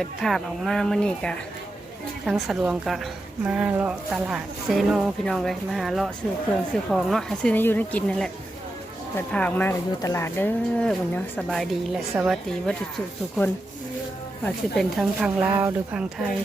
เปิดภาพออกมาเมื่อนี้กะทั้งสะดวงกะมาเลาะตลาดเซโนพี่น้องเลยมาหาเลาะซื้อเครื่องซื้อของเนาะซื้อในอยู่ในกินนั่นแหละเปิดภาพออกมาก็อยู่ตลาดเด้อมันเนาะสบายดีและสวัสดีวัตถุทุกคนว่าจะเป็นทั้งพังลาวหรือพังไทย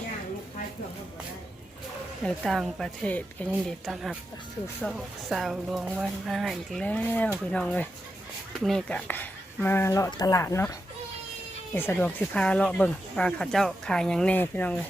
หรือต่างประเทศก็ยินดีต้อนรับสู่สองสาวดวงวันหน้าอีกแล้วพี่น้องเลยนี่กะมาเลาะตลาดเนาะ ดี๋ยวสะดวกสิพาเลาะเบิ่งว่าเขาเจ้าขายอย่างแน่พี่น้องเลย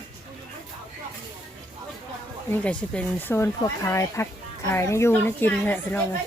นี่ก็จะเป็นโซนพวกขายพักขายนี่อยู่นี่กินแหละพี่น้องเลย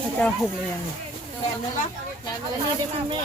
เขาเจ้าหุบเลยยังอันนี้ได้คุณแม่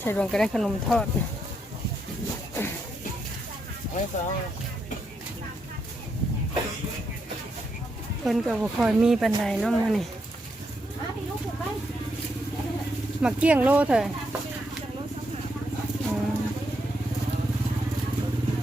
ใส่รวมก็ได้ขนมทอดไม่สอง เพิ่นก็บ่ค่อยมีปันไดเนาะมื้อนี้มาเกี้ยงโลเถอะ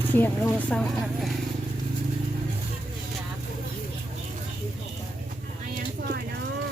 เกี้ยงโลเศร้าค่ะอายังซอยเนาะ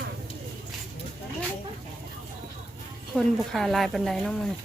คนบุคาลายปันไดเนาะมื้อนี้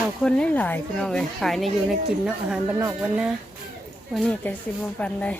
ข่าวคนหลายๆ พี่น้องเลยขายในอยู่ในกินเนาะอาหารบ้านนอกวันหน้าวันนี้แต่สิบวันปันได้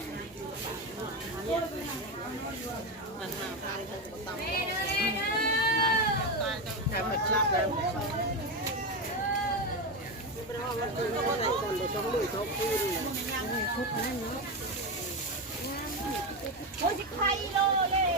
ทำแบบชิปแล้วโอ้ยไข่โลเลย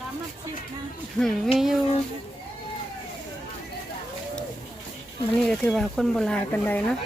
สามารถชิปนะหืมมีอยู่ วันนี้ก็ถือว่าคนโบราณกันใดเนาะ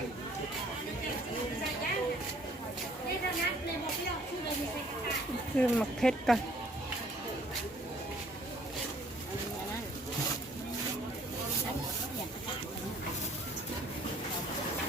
คือหมักเพชรก่อน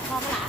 พอมาละ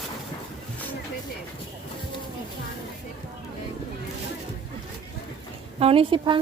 เอานี่สิพัง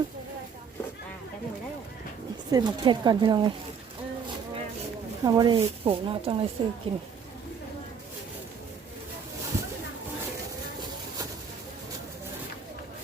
อ่าแต่หนึ่งแล้วซื้อหมักเพชรก่อนพี่น้องเลย เราไม่ได้ปลูกเนาะต้องไปซื้อกิน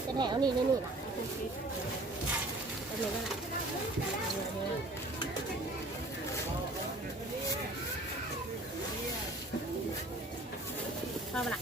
จะแถวนี้นี่นี่ล่ะเป็นหนึ่งแล้วล่ะอาละ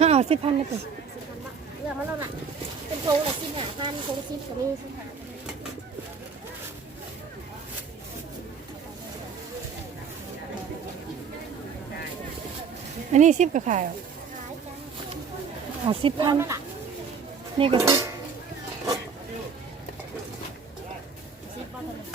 ห้าเอาสิพันได้ปะสิบพันบาทเรื่องมันแล้วล่ะเป็นโครงละสิบห้าพันโครงสิบก็มีสิบห้า อันนี้สิบก็ขายเหรอขายจ้าเอาสิบพันเรื่องมันล่ะนี่ก็สิบสิบบาทเท่านั้น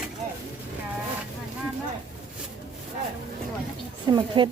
อ่าพันห้าเนาะหน่วยซื้อหมักเพชร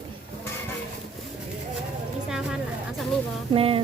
พี่ซาพันล่ะเอาสามีบ่แม่น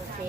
โอเค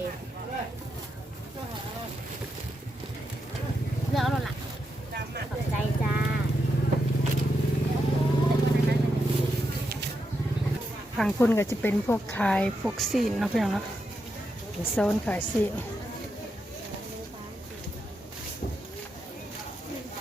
เลือกเอาแล้วล่ะขอบใจจ้า ทางคุณก็จะเป็นพวกขายพวกซีนเนาะพี่น้องเนาะเป็นโซนขายซีน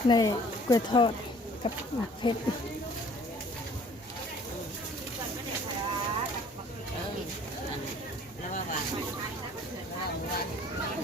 ในกล้วยทอดกับหมักเพชร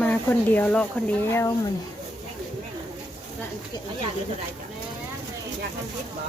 มาคนเดียวเลาะคนเดียวมันอยากเรียนอะไรจ้ะอยากทำชิปบ่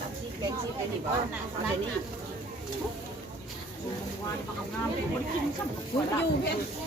ทำชิปเป็นชิปเป็นนี่บ่ทำนี่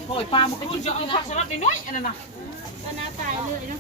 ปล่อยปลามันก็ยิ่งจะเอาผักสลัดน้อยๆอันนั้นนะก็น่าตายเลยเนาะ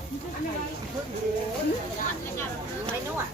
ไม่นวด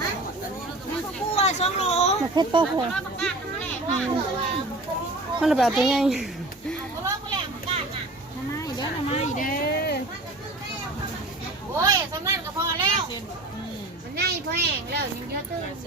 ฮะมันก็กลัวสองโลมักเพชรโตหัวประกาศแหลกว่ามันระแบบตัวใหญ่เพราะว่าแหลกประกาศน่ะทำไมเด้อทำไมเด้อโอ้ยสำนักก็พอแล้วมันง่ายพอแห้งแล้วยังเยอะตื้นเ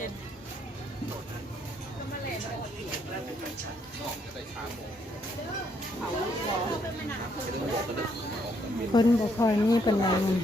คนบ่คอยมีเปานใดมัน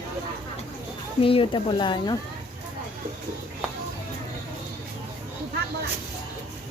มีอยู่แต่โบ่หลายเนาะ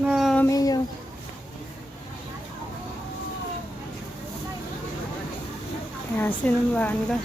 เออมีอยู่หาซื้อน้ำหวานก็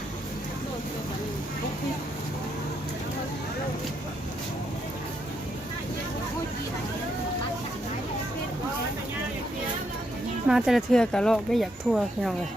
มาแต่ละเทือกะเลาะไม่อยากทั่วพี่น้องเลย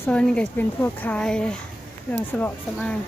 โซนนี้ก็จะเป็นพวกขายเครื่องสะบะสำอาง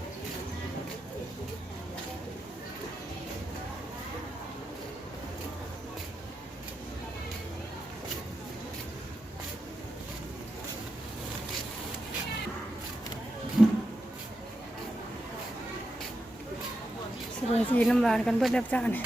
ส บายสีน้ำหวานกันเบิดแล้วจ้าเนี่ย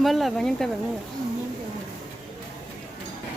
เมื่อไรบางยังแต่แบบนี้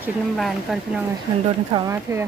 กินน้ำหวานก่อนพี่น้องเลยมันโดนเขามาเพื่อ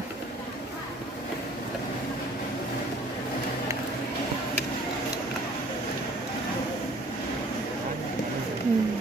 อืม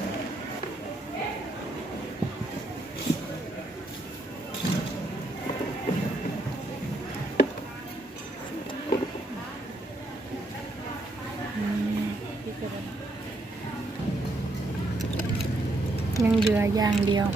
เรืออย่างเดียว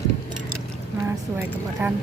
มาสวยกับท่าน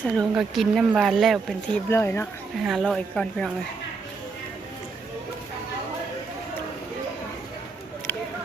สรุปก็กินน้ำหวานแล้วเป็นทีบเลยเนาะไปหาเราอีกก่อนพี่น้องเลย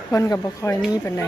คนกับบ่คอยนี่เป็นไง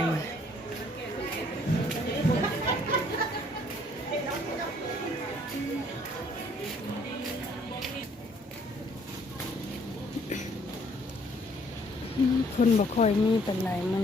คนบ่คอยมีเป็นไรมัน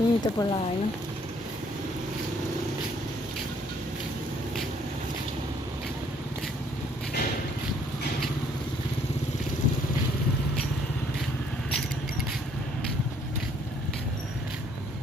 มีแต่ปลายเนาะ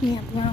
เงียบเงา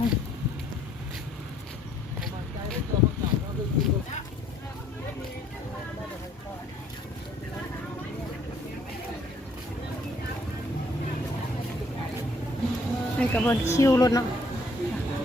นี่กับบนคิวรถเนาะ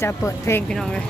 จะเปิดเพลงพี่น้องเลย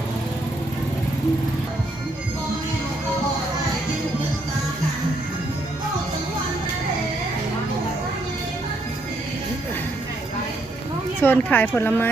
โซนขายผลไม้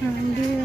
อ่าเดือ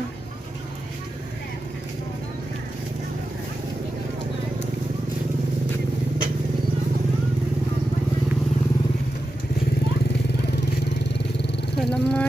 ผลไม้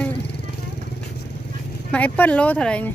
มาแอป เปิ้ลโลเท่าไหร่นี่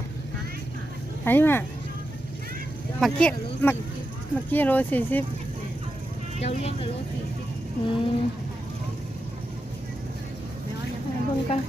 อันนี้มามาเกี้ยมามาเกี้ยโลสี่สิบเจ้าเลี้ยงกับโลสี่สิบอืมไม่เอาเนี่ยเอาเบิ่งกัน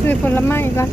ซื้อผลไม้ก่อน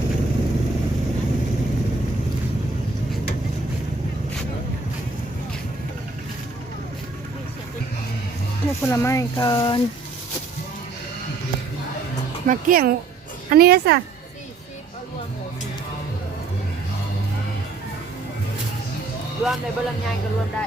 ซื้อผลไม้ก่อนมาเกี่ยง อันนี้นะสะสี่สิบเอารวมหมดรวมในบลังงานก็รวมได้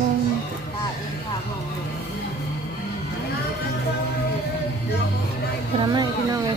มองตาเองค่ะห้องอยู่ผลไม้พี่น้องเลย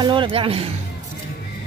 พันโลแบบอย่าง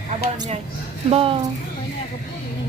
เอาบลังงานบอคอยเนี่ยก็พูดอย่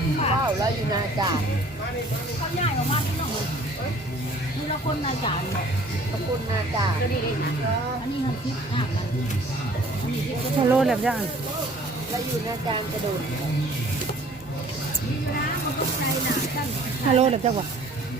างนี้มากนั่งอยู่นี่ยันบกรอบเลยใส่น้ำใส่รถก็ได้บ้านน่ะใช้นี่นะน้ำมันน่ะลงแล้วมันผูกมันเสียงตรงกันชั้นนี่ผมพูดยังอยู่มาใช้หันไปหลายบ่ขายหน่อยเอ้ยขายให้โตน่ะคนเคยกันเลยสิขายหาสิบพันนะอืมคบ้านเดียวกันนี่เฝ้าแล้วอยู่นาจ่าเขาย้ายออกมาที่น้องนี่เราคนนายจานบอกขอบคุณนาจ่าอันนี้มันคิดอะอันนี้คิดฮัลโหลแบบอย่างแล้วอยู่นาจารกระโดดนะมันก็ใจหนาตั้งฮัลโหลแบบจังวะ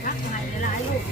รักใหม่หลายลูก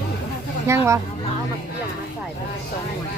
ลูกเขายังวะเอามาเกี่ยงมาใส่เป็นสองหน่วย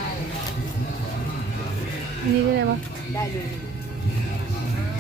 อันนี้ได้ไหมวะได้อยู่ไปดู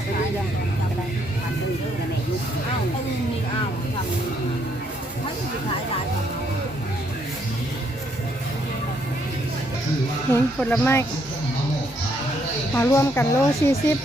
ยังทำได้ทำดูเรื่องอะไรลูกอ้าวต้องมีอ้าวทำมันจะขายหลายของหืมผลไม้มาร่วมกันโลสี่สิบ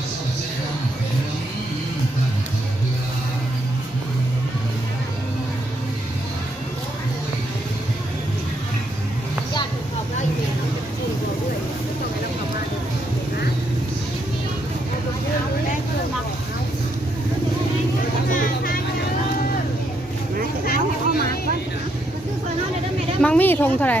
มได้มังมี่ทงเท่าไหร่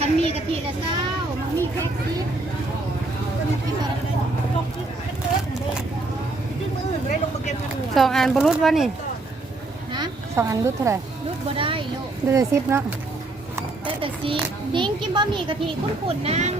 กันมีกะทิละเจ้า มันมีแพ็กซีก็มีพี่ซอยได้ตกที่เป็นเลือดเด้ที่มืออื่นได้ลงมาเก็บเงินสองอันบรุษวะนี่นะสองอันรุดเท่าไหร่รูดบ่ได้ลูกได้เลยสิบเนาะแต่แต่ซีทิ้งกินบะหมี่กะทิคุ้นขุนนาง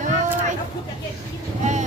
โดยเออ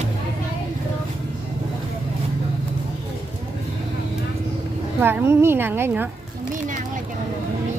หวานมึงมีหนังไงเนาะ มันมีนางอะไรจังเลยมันมี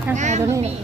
ทางงาขายมตัวมันนี้มีเนี่ย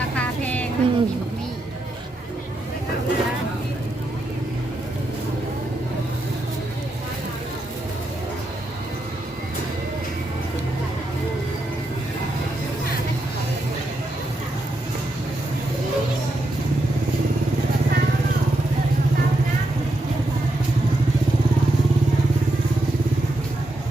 ราคาแพงมันมี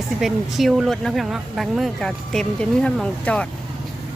ก็สิเป็นคิวรถเนาะพี่น้องเนาะบางมือก็เต็มจนมีท่านมองจอด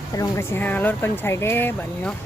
ไปลงกสิหารถคนใช้ได้แบบนี้เนาะ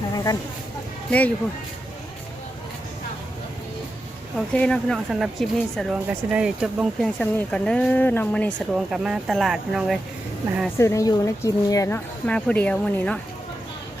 มากันเล่อยู่พูนโอเคเนะพี่น้องสำหรับคลิปนี้สรวงก็จะได้จบลงเพียงช่ำนี้ก่อนเด้อน้องมื้อนี้สรวงกลับมาตลาดพี่น้องเลยมาหาซื้อในอยู่ในกินนี่แหละเนาะมาผู้เดียวมื้อนี้เนาะ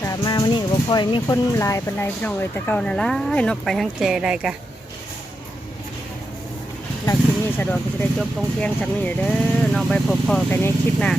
กลับมามื้อนี้ก็บ่ค่อยมีคนลายปานใดพี่น้องเลยแต่เก่าน่ะลายเนาะไปทางแจใดกะ หลักที่นี่สะดวกก็จะได้จบลงเพียงสำนี้เด้อน้องไปพบพอกันในคลิปหน้า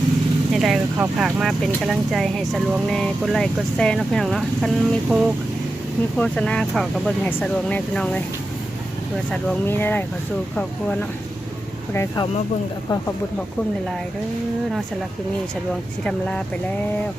ในใดก็ขอฝากมาเป็นกำลังใจให้สะดวกในกดไลค์กดแชร์นาะพี่น้องเนาะคันมีโคมีโฆษณาขาก็เบิ่งให้สะดวกในพี่น้องเลยเพื่อสะดวกมีได้ขอสู่ครอบครัวเนาะผู้ใดเขามาเบิ่งก็ขอขอบุญขอบคุณหลายเด้อเนาะสำหรับคลิปนี้สะดวกสิทำลาไปแล้ว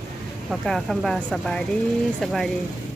ขอกล่าวคำบาสบายดีสบายดี